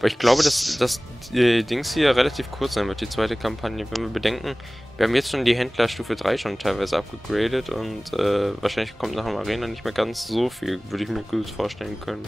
Weil ich glaube, dass das die Dings hier relativ kurz sein wird, die zweite Kampagne. Wenn wir bedenken, wir haben jetzt schon die Händler Stufe 3 schon teilweise abgegradet und äh, wahrscheinlich kommt nach dem Arena nicht mehr ganz so viel, würde ich mir gut vorstellen können.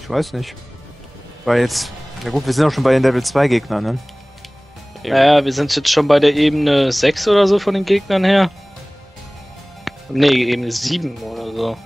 Ich weiß nicht. Weil jetzt. Na gut, wir sind auch schon bei den Level 2 Gegnern, ne? Eben. Naja, wir sind jetzt schon bei der Ebene 6 oder so von den Gegnern her. Nee, Ebene 7 oder so.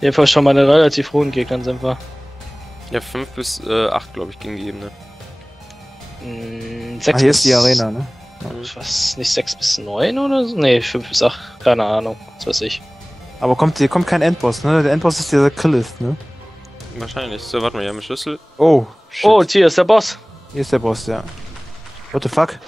Jedenfalls schon bei den relativ hohen Gegnern sind wir. Ja, 5 bis äh, 8, glaube ich, ging die Ebene. Mm, Ah, 6 hier ist die Arena, ne? Was, nicht 6 bis 9 oder so? Nee, 5 bis 8, keine Ahnung, was weiß ich. Aber kommt, hier kommt kein Endboss, ne? Der Endboss ist dieser Killith, ne? Wahrscheinlich. So, warte mal, hier haben wir Schlüssel. Oh, shit. Oh, hier ist der Boss. Hier ist der Boss, ja. What the fuck?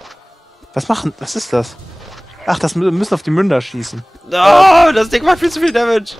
Was machen? Was ist das? Ach, das mü- müssen auf die Münder schießen. Oh, das Ding macht viel zu viel Damage.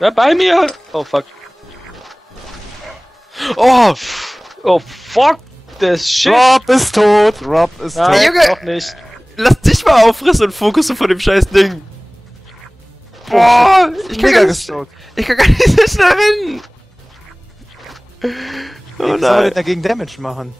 Wer bei mir? Oh fuck. Oh, Oh fuck, das Shit. Rob ist tot! Rob ist Nein, tot. Junge! noch nicht. lass dich mal auffressen und fokussen von dem scheiß Ding. Boah, ich kann, gar nicht, ich kann gar nicht so schnell rennen. Oh Wie soll denn dagegen Damage machen?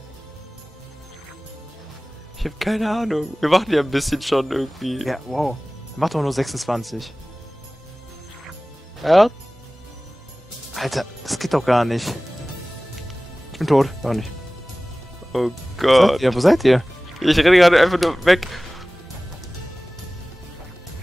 Ich habe keine Ahnung. Wir machen ja ein bisschen schon irgendwie. Ja, wow. Macht doch nur 26. Ja, Alter, das geht doch gar nicht. Ich bin tot. Doch nicht. Oh Gott. ihr? Wo seid ihr? Ich renne gerade einfach nur weg.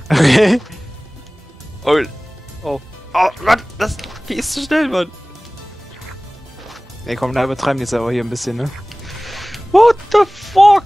Okay. Oh. Oh. Oh Gott, das Vieh ist zu schnell, Mann. Ey, komm, da übertreiben die jetzt aber hier ein bisschen, ne? what the fuck?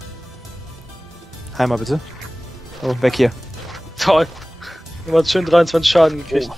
Einmal bitte. Oh, weg hier. Toll. Du hast schön 23 Schaden gekriegt.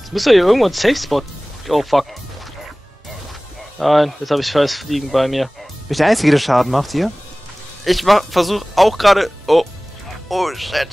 Jetzt müsste hier irgendwo ein Safe Spot. Oh fuck. Nein, jetzt habe ich fast Fliegen bei mir. Bin ich der Einzige, der Schaden macht hier? Ich mach, versuch auch gerade. Oh. Oh shit.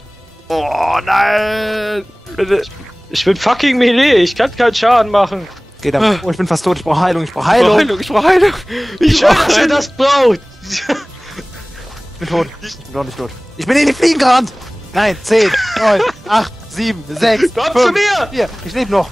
Oh nein. Bitte. Ich bin fucking Melee, ich kann keinen Schaden machen. Geht ab. Oh, ich bin fast tot. Ich brauche Heilung. Ich brauche Ich brauch Heilung. Heilung, ich brauch Heilung. Ich Schön, brauch dass ihr Heilung. das braucht. Ich bin tot. Ich bin doch nicht tot. Ich bin in die Fliegen gerannt. Nein, 10, 9, 8, 7, 6, Komm 5, zu mir! 4. Ich lebe noch.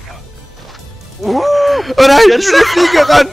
Uh, Oh nein, ich bin in die Fliege ran.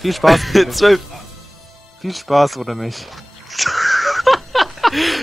Viel Spaß. Zwölf. viel Spaß oder mich.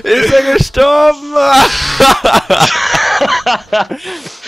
Ist er gestorben?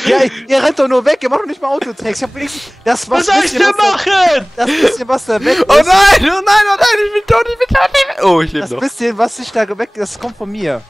Ja, ich, ihr rennt doch nur weg. Ihr macht doch nicht mal Autotext. Ich hab wenigstens das Was was, soll ich denn was da, machen? das bisschen, was da weg ist. Oh nein, oh nein, oh nein, ich bin tot, ich bin tot. Ich bin... Oh, ich lebe Das noch. bisschen, was sich da weg, das kommt von mir.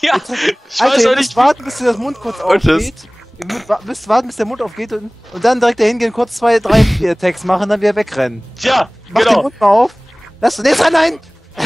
Ja, Alter, ich weiß auch nicht. warten, bis der Mund kurz das- aufgeht. Ihr müsst wa- müsst warten, bis der Mund aufgeht und, und dann direkt dahin gehen, kurz zwei, drei vier Tags machen, dann wieder wegrennen. Tja, Mach den genau. Mund mal auf. Lass du, jetzt renn dahin!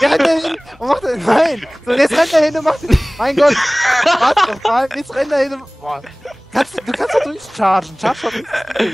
Der rennt dahin und macht den, nein! So, jetzt rennt dahin und macht den, mein Gott! Warte doch mal, jetzt renn dahin und, boah. Kannst, du kannst doch durchchargen, charge doch durch.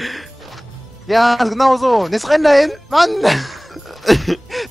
Ja, genau so. Jetzt renn dahin, Mann!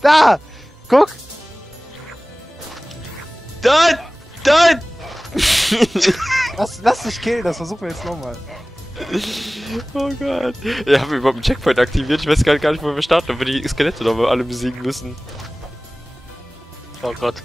Da! Guck! Nein, nein. Lass, lass dich killen, das versuchen wir jetzt nochmal. Oh Gott. Ja, haben wir überhaupt einen Checkpoint aktiviert? Ich weiß gar gar nicht, wo wir starten, ob wir die Skelette noch mal alle besiegen müssen. Oh Gott.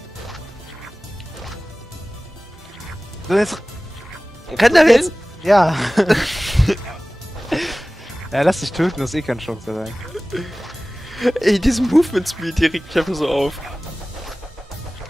So, jetzt, Renn da jetzt, ja. ja, lass dich töten, das ist eh kein Schock dabei. Ey, diesen Movement Speed, der regt mich einfach so auf.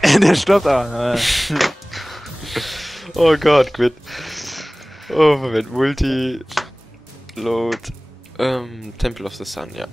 Der stirbt aber. Oh Gott, quit. Oh, Moment, Multi. Load. Ähm, Temple of the Sun, ja.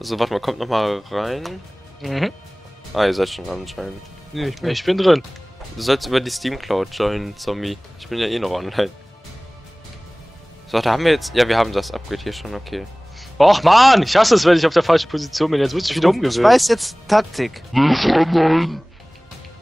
So, warte mal, kommt noch mal rein. Mhm. Ah, ihr seid schon dran anscheinend. Nee, ich bin Ich bin drin. Du sollst über die Steam Cloud joinen, Zombie. Ich bin ja eh noch online. So, da haben wir jetzt... Ja, wir haben das Upgrade hier schon, okay. Och man, ich hasse es, wenn ich auf der falschen Position bin. Jetzt muss ich wieder Ich umgewöhnen. weiß jetzt Taktik.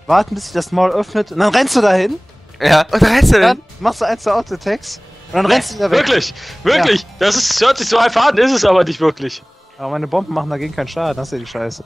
Warten, bis sich das Maul öffnet und dann rennst du dahin. Ja, und da heißt er Dann machst du eins zu Autotext und dann rennst du wieder weg. Wirklich, wirklich. Das ist, hört sich so einfach an, ist es aber nicht wirklich. Aber meine Bomben machen dagegen keinen Schaden, das ist ja die Scheiße.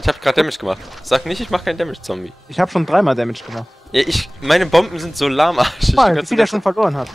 Ich hab grad Damage gemacht. Sag nicht, ich mach keinen Damage, Zombie. Ich habe schon dreimal Damage gemacht. Ja, ich... Meine Bomben sind so lahmarschig. Mal, Du wie er das- schon verloren hat.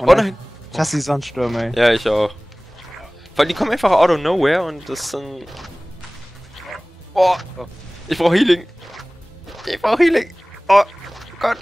Oh nein. Ich hasse die Sandstürme, ey. Ja, ich auch. Weil die kommen einfach out of nowhere und das ist dann... Oh, ich brauch Healing. Ich brauch Healing. Oh, Gott.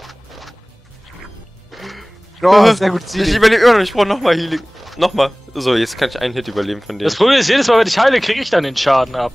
Oh, sehr gut Ich Ziel. überlebe immer noch, ich brauche nochmal Healing. Nochmal. So, jetzt kann ich einen Hit überleben von dem. Das Problem ist, jedes Mal, wenn ich heile, kriege ich dann den Schaden ab.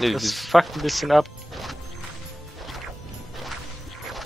Nee, Das fuckt ein bisschen ab.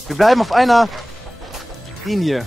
Wir bleiben auf einer Linie.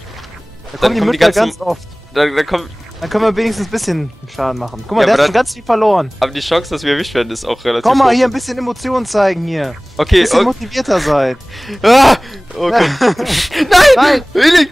Da kommen die kommen die Mütter ganzen- ganz oft. da, da kommt, Dann können wir wenigstens ein bisschen Schaden machen. Guck mal, Ja, der hat schon ganz viel verloren. aber die Chance, dass wir erwischt werden, ist auch relativ Komm mal hoch. hier ein bisschen Emotionen zeigen hier. Ein Okay, bisschen okay. motivierter sein. Ah! Oh Gott. Nein! Nein! Healing!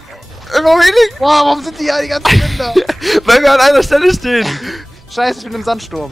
Warum Healing? Boah, warum sind die hier die ganzen Kinder? Weil wir an einer Stelle stehen. Scheiße, ich bin im Sandsturm.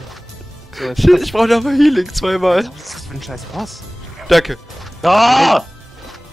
So, Shit, ich brauche nochmal Healing zweimal. Was ist das für ein scheiß Boss? Danke. Ah!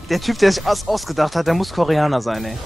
Der Typ, der sich das ausgedacht hat, der muss Koreaner sein, ey.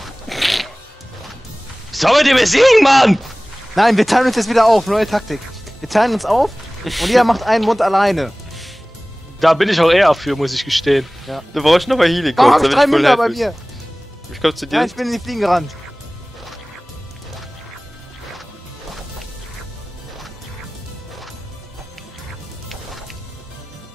Sollen wir die besiegen, Mann? Nein, wir teilen uns jetzt wieder auf. Neue Taktik. Wir teilen uns auf und jeder macht einen Mund alleine. Da bin ich auch eher für, muss ich gestehen. Du brauchst nochmal Healing. Warum kurz, hab ich damit drei Münder bei mir? Ich komm zu dir. Nein, ich bin in die Fliegen gerannt.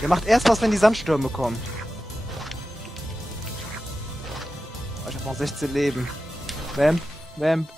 Der macht erst was, wenn die Sandstürme kommen. Oh, ich hab noch 16 Leben. Vamp, Vamp.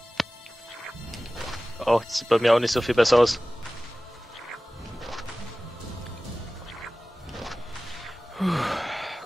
Auch sieht bei mir auch nicht so viel besser aus.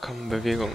Komm, Bewegung.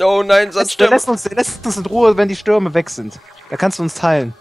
Oh nein, Der Sandsturm. lässt, uns, der lässt uns in Ruhe, wenn die Stürme weg sind. Da kannst du uns teilen.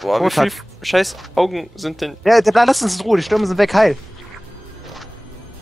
Boah, wie Rot hat- viele scheiß Augen sind denn... Ja, der lass uns in Ruhe, die Stürme sind weg, heil.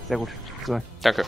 Sehr gut. So. Danke.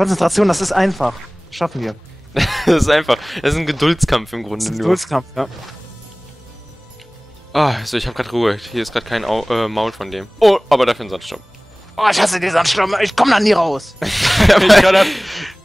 Konzentration, das ist einfach. Das schaffen wir. Das ist einfach... Das ist ein Geduldskampf im Das Grunde ist ein nur. Pulskampf, ja. Ah, so, ich hab grad Ruhe. Hier ist gerade kein Au äh, Maul von dem. Oh, aber dafür ein Sandsturm. Oh, ich hasse die Sandstürme, ich komm da nie raus. ich, kann,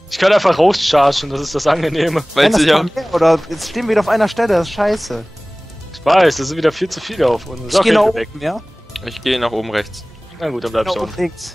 ich kann einfach rauschargen, das ist das Angenehme. Das auch... kann mehr, oder jetzt stehen wir wieder auf einer Stelle, das ist scheiße. Ich weiß, das sind wieder viel zu viele auf uns. Ich geh nach weg. oben, ja? Ich gehe nach oben rechts. Na gut, dann bleib ich Nach da oben unten. links.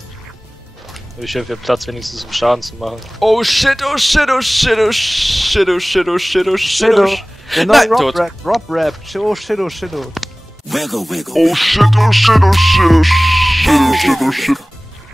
Ich habe Platz wenigstens um Schaden zu machen. Oh shit, oh shit, oh shit, oh shit, oh shit, oh shit, oh shit, oh Shido. shit. Der neue Rob tot. Rap, Rob Rap. Oh, Shido, Shido. Wiggle, wiggle. Oh shit, oh shit, oh shit, oh shit, oh shit, oh shit.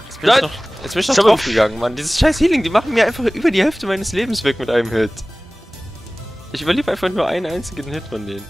Jetzt bin ich Nein. noch, jetzt bin ich noch draufgegangen, Mann. Dieses scheiß Healing, die machen mir einfach über die Hälfte meines Lebens weg mit einem Hit. Ich überlebe einfach nur einen einzigen Hit von denen.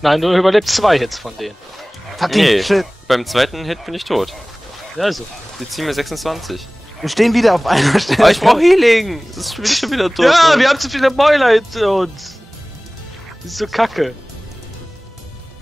Nein, du überlebst zwei Hits von denen. Fucking Nee. shit. Beim zweiten Hit bin ich tot. Ja, also. Die ziehen mir 26. Wir stehen wieder auf einer Stelle. Aber ich brauche Healing! Das ist bin ich schon wieder tot. Ja, Mann. wir haben zu viele Mäuler hinter uns. Das ist so kacke.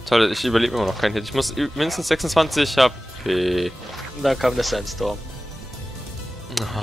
Toll, ich überlebe immer noch keinen Hit. Ich muss mindestens 26 HP. Und dann kam der Sandstorm.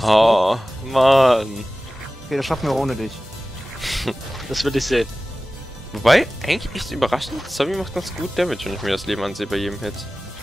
Oh, Mann. Okay, das schaffen wir ohne dich. Das will ich sehen. Wobei, eigentlich echt überraschend. Zombie macht ganz gut Damage, wenn ich mir das Leben ansehe bei jedem Hit.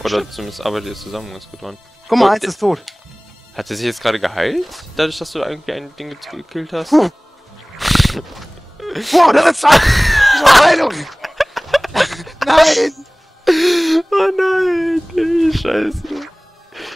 Oder zumindest arbeitet ihr zusammen ganz gut dran. Guck mal, Oh, eins ist tot. Hat er sich jetzt gerade geheilt? Dadurch, dass du irgendwie ein Ding ge- gekillt hast? Hm. Boah, das ist zwei. Heilung. Nein. Oh nein, ey, scheiße.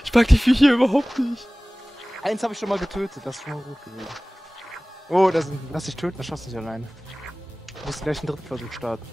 Ich mag die Viecher überhaupt nicht. Eins habe ich schon mal getötet, das ist schon mal gut gewesen. Oh, das sind, lass dich töten, das schaffst du nicht alleine. Du musst gleich einen dritten Versuch starten.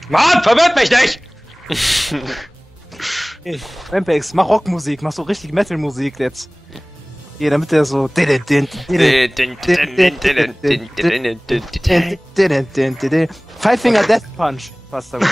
Mann, verwirrt mich nicht! Hey, mach Rockmusik, mach so richtig Metal-Musik jetzt. Hier, damit der so. Five Finger Death Punch. Passt da gut.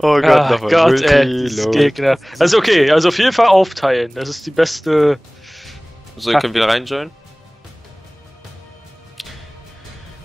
Oh Gott, Ah, nochmal. Gott, ey. Gegner. Also okay, also auf jeden Fall aufteilen. Das ist die beste. So, ihr könnt wieder reinjoinen.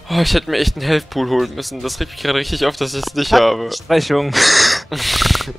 Oh, ich hätte mir echt einen Health Pool holen müssen. Das regt mich gerade richtig auf, dass ich es nicht habe. Besprechung.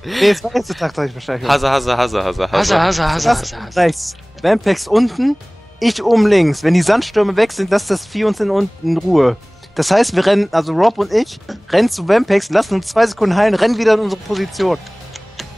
Nee, jetzt war jetzt der Tag, Besprechung. Hase, Hase, Hase, Hase, Hase. Hase, Hase, Das rechts. Vampex unten, ich oben links. Wenn die Sandstürme weg sind, lasst das Vieh uns in, unten in Ruhe. Das heißt, wir rennen, also Rob und ich, rennen zu Vampex, lassen uns zwei Sekunden heilen, rennen wieder in unsere Position.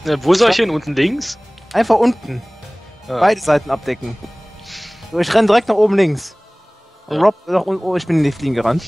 Äh, Wo soll ich hin? Unten links? Einfach unten. Ah. Beide Seiten abdecken. So, ich renne direkt nach oben links. Und Ja. Rob, oh, ich bin in die Fliegen gerannt.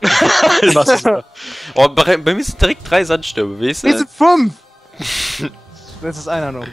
Was? Oh, bei, bei mir sind direkt drei Sandstürme, weißt Wir du? sind fünf! Jetzt ist einer noch.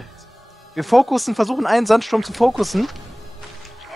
Wir fokussen, versuchen einen Sandsturm zu fokussen.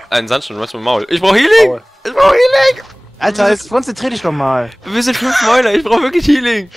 Ein Sandsturm, du hast mein Maul. Ich brauch Healing! Maul. Ich brauch Healing! Alter, jetzt konzentrier dich doch mal. Wir sind fünf Mäuler, ich brauche wirklich Healing.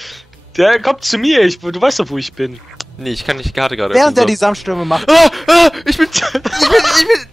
Der kommt zu mir, ich, du weißt doch, wo ich bin. Nee, ich kann nicht die Karte gerade Während der öffnen, die Samtstürme macht. so. ah, ah, ich bin... Ich bin... Ich bin...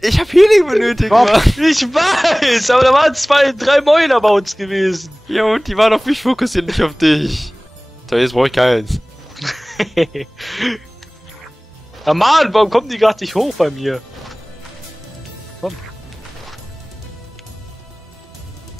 Ich hab Healing benötigt. Mann. Ich weiß, aber da waren zwei, drei Mäuler bei uns gewesen. Ja, und die waren auf mich fokussiert, nicht auf dich. So, jetzt brauche ich keins. Ah Mann, warum kommen die gerade nicht hoch bei mir?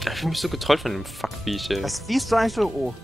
Ja, Ich mich so getrollt von dem Fuckviech, ey. Das siehst du eigentlich so. Oh.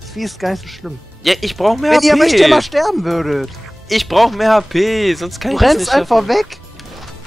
Das Vieh ist gar nicht so schlimm. Ja, ich brauch mehr Wenn ihr möchtet ihr mal HP. sterben würdet. Ich brauch mehr HP, sonst kann Du ich das rennst nicht einfach schaffen. weg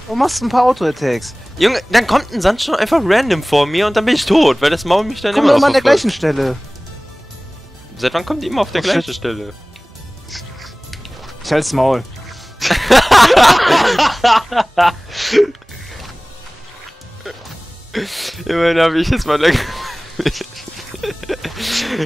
und machst ein paar Auto-Attacks. Junge, dann kommt ein Sandsturm einfach random vor mir und dann bin ich tot, weil das Maul mich dann Komm immer noch mal an der gleichen Stelle. Seit wann kommt die immer auf der Oh, shit. gleichen Stelle? Ich halt's Maul. Immerhin habe ich jetzt mal länger.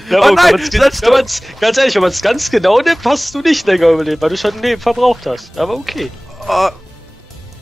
Ja, Oh nein, Sandsturm. wenn man's- ganz ehrlich, wenn man es ganz genau nimmt, hast du nicht länger überlebt, weil du schon ein Leben verbraucht hast. Aber okay. Oh,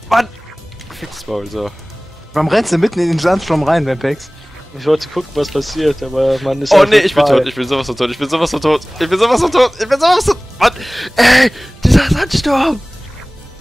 Mann! Fix Maul, so. Warum rennst du mitten in den Sandsturm rein, Vampex? Ich wollte gucken, was passiert, aber man ist Oh nee, ich bin tot, ich bin sowas von tot, ich bin sowas von tot, ich bin sowas von tot, ich bin sowas von. Mann! Ey! Dieser Sandsturm!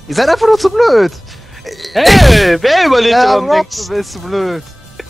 Ihr seid einfach nur zu blöd. Hey, wer überlebt Ja, aber Rob, nichts? du bist zu blöd.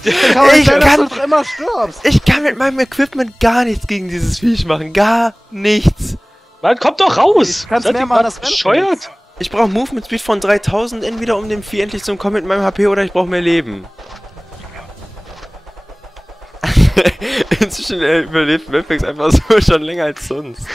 Kann Ich sein, kann- du immer stirbst. Ich kann mit meinem Equipment gar nichts gegen dieses Viech machen, gar nichts. Man kommt doch raus! Ich kann's Seid mehr grad das bescheuert? Ich brauche Movement Speed von 3000, entweder um dem Vieh endlich zu entkommen mit meinem HP oder ich brauche mehr Leben. Inzwischen äh, überlebt Mapex einfach so schon länger als sonst.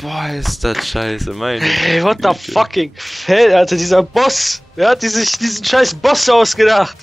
Boah, ist das scheiße, meine Hey, what the Güte. fucking hell, Alter, dieser Boss! Wer hat die sich diesen scheiß Boss ausgedacht?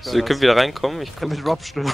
So, ihr könnt wieder reinkommen. Ich, kann mit Rob stimmen.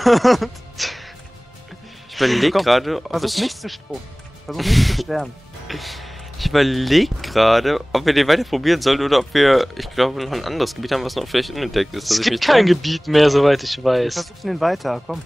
ich überlege gerade, ob Versuch es, nicht zu sterben. Versuch nicht zu sterben. ich überlege gerade, ob wir den weiter probieren sollen oder ob wir, ich glaube, noch ein anderes Gebiet haben, was noch vielleicht unentdeckt ist. Es gibt kein. Gebiet mehr, soweit ich Wir weiß. versuchen den weiter, komm.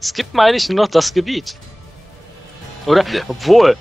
Es gibt, meine ich, nur noch das Gebiet. Oder? Ja. Obwohl.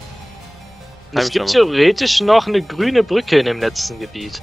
Es gibt theoretisch noch eine grüne Brücke in dem letzten Gebiet.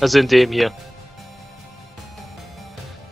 Also in dem hier.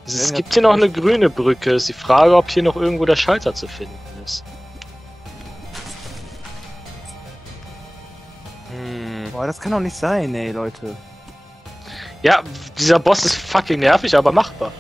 Es gibt hier noch eine grüne Brücke. Ist die Frage, ob hier noch irgendwo der Schalter zu finden ist. Hm. Boah, das kann doch nicht sein, ey, Leute. Ja, dieser Boss ist fucking nervig, aber machbar.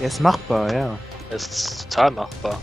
Der ist machbar, ja. Es ist total machbar.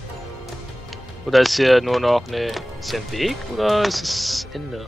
Oder ist hier nur noch eine. Ist hier ein Weg oder ist es Ende?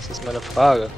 Das ist meine Frage.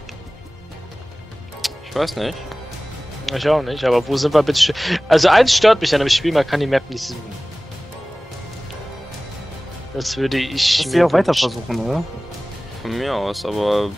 Ich weiß nicht. Ich auch nicht, aber wo sind wir bitte schön? Also eins stört mich an dem Spiel, man kann die Map nicht zoomen. Das würde ich du ja auch weiter versuchen, oder? Von mir aus, aber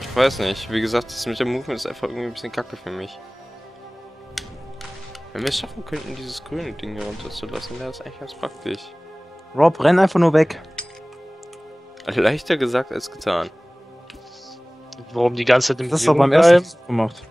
ich weiß nicht. Wie gesagt, das mit dem Movement ist einfach irgendwie ein bisschen kacke für mich. Wenn wir es schaffen könnten, dieses grüne Ding hier runterzulassen, wäre das eigentlich ganz praktisch. Rob, renn einfach nur weg. Leichter gesagt als getan. Warum die ganze Zeit im Das ist doch beim ersten gemacht.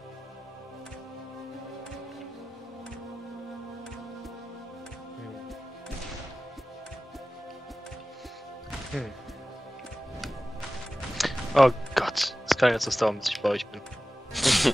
Kann jetzt das dauern, bis ich bei euch bin.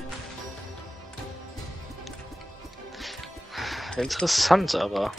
Interessant, aber.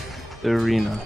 The Arena.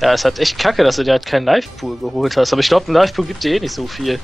Ja, es hat echt kacke, dass du dir halt keinen Live-Pool geholt hast. Aber ich glaube, ein Live-Pool gibt dir eh nicht so viel.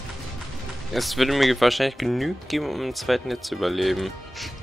Es würde mir wahrscheinlich genügend geben, um einen zweiten Netz zu überleben.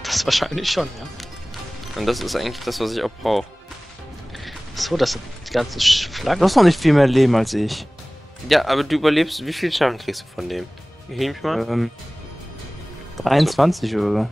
Das wahrscheinlich schon, ja. Und das ist eigentlich das, was ich auch brauche. So, das sind die ganzen Sch- Flaggen. Du hast noch nicht viel mehr Leben als ich. Ja, aber du überlebst. Wie viel Schaden kriegst du von dem? Hilf mich mal. Ähm, 23 oder.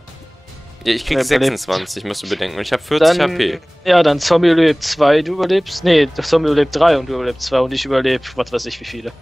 Ja, ich krieg wer überlebt? 26, musst du bedenken. Und ich habe 40 Dann, HP. ja, dann Zombie überlebt 2, du überlebst. Nee, der Zombie überlebt 3 und du überlebst 2 und ich überlebe, was weiß ich, wie viele.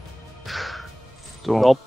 So. Nope.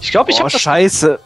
Ich glaube, ich oh, habe das, scheiße.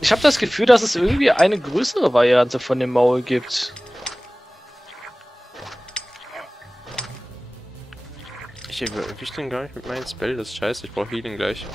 Ich hab das Gefühl, dass es irgendwie eine größere Variante von dem Maul gibt. Ich erwisch den gar nicht mit meinem Spell, das ist scheiße, ich brauche Healing gleich.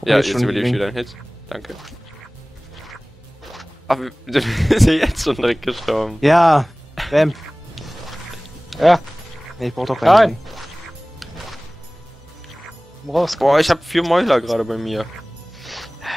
Oh, Ja, jetzt überlebe ich wieder einen Hit. Danke. Aber du bist ja jetzt schon direkt gestorben. Ja, Bam. Ja, Nee, ich brauch doch Nein. keinen. Raus. Boah, ich habe vier Mäuler gerade bei mir.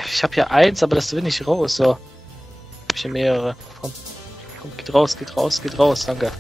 Ich habe hier eins, aber das will nicht raus. So. Ich hab hier mehrere. Komm. Komm, geht raus, geht raus, geht raus. Danke.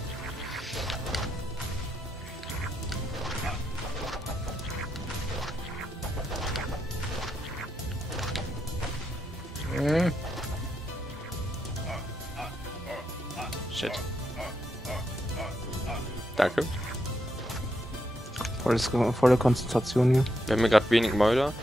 Hm. Shit. Danke. Volles, volle Konzentration hier. Wir haben hier gerade wenig Mäuler.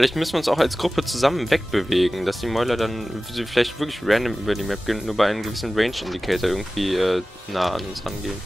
Vielleicht müssen wir uns auch als Gruppe zusammen wegbewegen, dass die Mäuler dann vielleicht wirklich random über die Map gehen, nur bei einem gewissen Range Indicator irgendwie äh, nah an uns rangehen.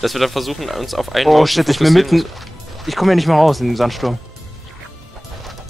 Dass wir dann versuchen, uns auf einen Oh shit, ich bin mitten. Ich komme ja nicht mehr raus in den Sandsturm.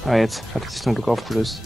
Ah, jetzt hat sich zum Glück aufgelöst.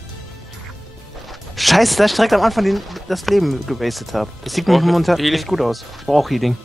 Scheiße, da ich direkt am Anfang den, das Leben gewastet habe. Das sieht brauch momentan echt gut aus. Ich brauche Healing.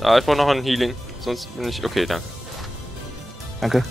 Ah, ich brauche noch ein Healing. Sonst bin ich. Okay, danke. Danke.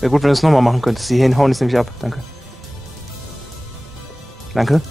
Wäre gut, wenn du es nochmal machen könntest. Die hauen jetzt nämlich ab. Danke. Danke.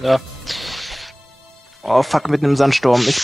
Ja. Oh, fuck, mitten im Sandsturm. Ich,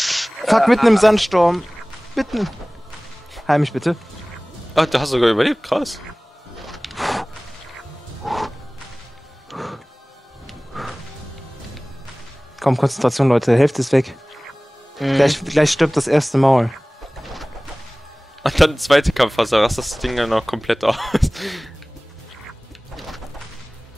fuck, mitten im Sandsturm. Mitten. Heil mich bitte. Ah, du hast sogar überlebt, krass. Komm, Konzentration, Leute. Hälfte ist weg. Hm. Gleich, gleich stirbt das erste Maul. Und dann zweite Kampfphase, rast das Ding dann noch komplett aus.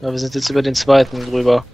Ja, wir sind jetzt über den zweiten drüber.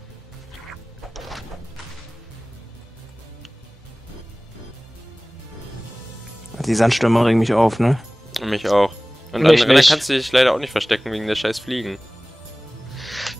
Die Sandstürme regen mich auf, ne? Mich auch. Und Mich dann, dann kannst du dich leider auch nicht verstecken wegen der scheiß Fliegen.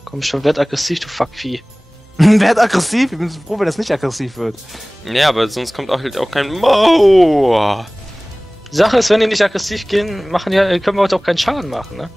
Komm schon, werd aggressiv, du Fuckvieh. Wer hat aggressiv? Ich bin so froh, wenn das nicht aggressiv wird. Ja, aber sonst kommt auch halt auch kein Mau. Die Sache ist, wenn die nicht aggressiv gehen, machen ja, können wir heute auch keinen Schaden machen, ne?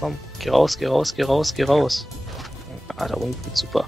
Komm, geh raus, geh raus, geh raus, geh raus. Ah, da unten, super.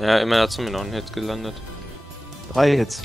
Ja, immerhin hat mir noch ein Hit gelandet. Drei Hits.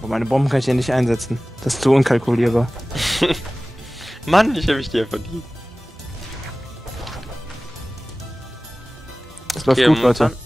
Aber meine Bomben kann ich ja nicht einsetzen. Das ist zu unkalkulierbar. Mann, ich habe mich dir verdient. Das läuft Okay, gut, Leute.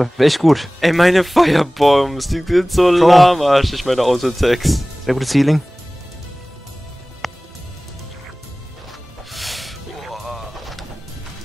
Läuft echt gut. Ey, meine Firebombs, die sind so Bro. lahmarschig, meine Autotext. Sehr gutes Healing.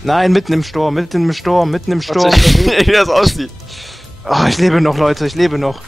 Nein, mitten im Sturm, mitten im Sturm, mitten im Sturm. Wie das aussieht. Oh, ich lebe noch, Leute, ich lebe noch.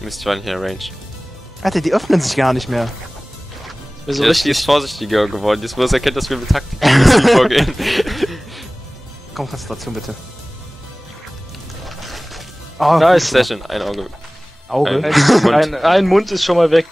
Mist, ich war nicht in der Range. Alter, die öffnen sich gar nicht mehr. wir so ja, die ist richtig. vorsichtiger geworden. Jetzt, wo es erkennt, dass wir mit Taktik vorgehen. Komm, Konzentration bitte. Oh, Nice. Session, ein Auge. Auge. Ein- Ein, ein, ein Mund ist schon mal weg.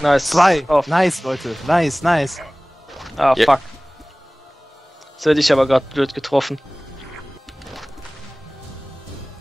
Nice. Zwei. Oh, Nice, Leute. Nice, nice. ah, Ja. fuck. Jetzt hätte ich aber gerade blöd getroffen.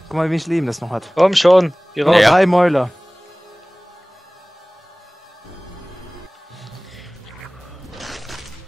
Guck mal, wie wenig Leben das noch hat. Komm schon, geh raus. Noch Ja. drei Mäuler.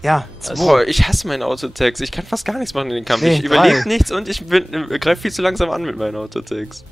Ja. Boah, ich hasse meinen Autotext. Ich kann fast gar nichts machen in den Kampf. Nee, ich überlebe drei. nichts und ich bin, äh, greife viel zu langsam an mit meinen Autotext.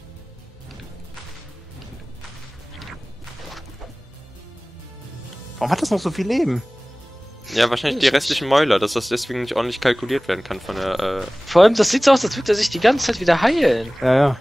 Warum hat das noch so viel Leben? Ja, wahrscheinlich die restlichen Mäuler, dass das deswegen nicht ordentlich kalkuliert werden kann von der, äh... Vor allem, das sieht so aus, als würde er sich die ganze Zeit wieder heilen. Ja, ja.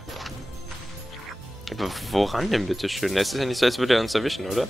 Aber woran denn bitteschön? Es ist ja nicht so, als würde er uns erwischen, oder?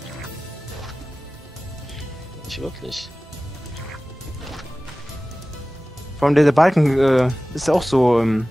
Nicht wirklich. Vor allem der, der Balken äh, ist ja auch so. Ähm,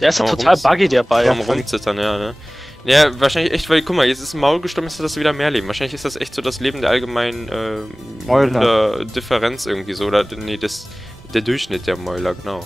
Der ist ja total buggy, der Ball. Warum rumzittern, ja, ne? Ja, wahrscheinlich echt, weil, guck mal, jetzt ist ein Maul gestorben, ist das wieder mehr Leben. Wahrscheinlich ist das echt so das Leben der allgemeinen, äh, Mäuler. Mäuler Differenz irgendwie so, oder, nee, das, der Durchschnitt der Mäuler, genau.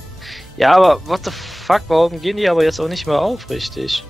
Ja, aber what the fuck, warum gehen die aber jetzt auch nicht mehr auf, richtig?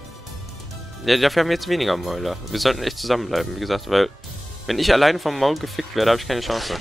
Ja, dafür haben wir jetzt weniger Mäuler. Wir sollten echt zusammenbleiben, wie gesagt, weil, wenn ich alleine vom Maul gefickt werde, habe ich keine Chance.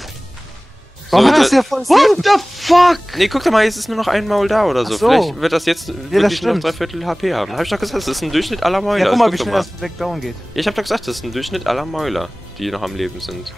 Warum So, hat das da- ja voll Leben? the fuck? Nee, guck doch mal, jetzt ist nur noch ein Maul da oder so. So. Vielleicht wird das jetzt wirklich nur noch drei Viertel HP haben. Hab ich doch gesagt, das ist ein Durchschnitt aller Mäuler. Ja, guck mal, wie guck doch schnell das weg down geht. Ja, ich hab doch gesagt, das ist ein Durchschnitt aller Mäuler, die noch am Leben sind.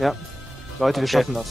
Ja. Leute, wir Okay. schaffen das.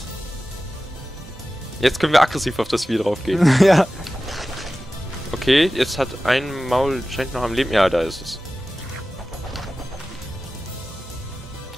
Jetzt können wir aggressiv auf das Vieh draufgehen. ja. Okay, jetzt hat ein Maul, scheint noch am Leben. Ja, da ist es.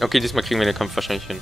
Okay, diesmal kriegen wir den Kampf wahrscheinlich hin.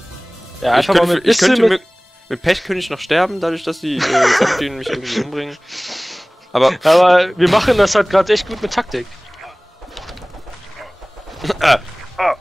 Ja, ich könnte, mit ich könnte mit, mit, mit Pech könnte ich noch sterben, dadurch, dass die äh, mich irgendwie umbringen. Aber Aber wir machen das halt gerade echt gut mit Taktik.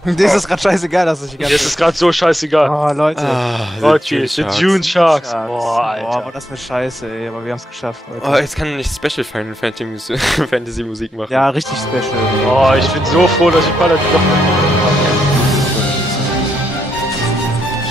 Dir ist es gerade scheißegal, dass ich die Mir ganze ist es gerade so scheißegal. Oh, Leute. ah, Leute, the Dune Sharks. Sharks. Boah, Alter. Boah, aber das wäre scheiße, ey. Aber wir haben es geschafft, Leute. Oh, jetzt kann er nicht Special Final Fantasy Musik machen. Ja, richtig special. Oh, ich bin so froh, dass ich Paladin doch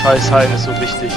Scheiß Heim ist so wichtig.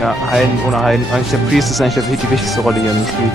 Ja, Heiden ohne Heiden. Eigentlich der Priest ist eigentlich der- die wichtigste Rolle hier im Spiel.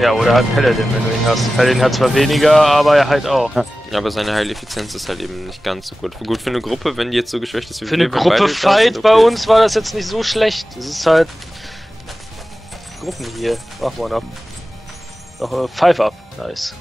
Ja, oder halt Paladin, wenn du ihn hast. Paladin hat zwar weniger, aber er halt auch. Ja, aber seine Heileffizienz ist halt eben nicht ganz so gut. Gut für eine Gruppe, wenn die jetzt so geschwächt ist wie Für eine Gruppe Fight sind, bei okay. uns war das jetzt nicht so schlecht. Es ist halt. Gruppen hier. Mach mal ab. Noch äh, Five up. Nice.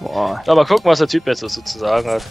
Boah. Aber gucken, was der Typ jetzt so zu sagen hat.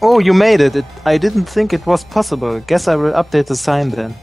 Oh, you made it. it. I didn't think it was possible. Guess I will update the sign then.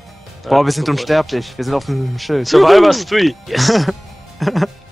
Boah, wir sind unsterblich. Wir sind auf dem Schild. Survivors 3. Yes.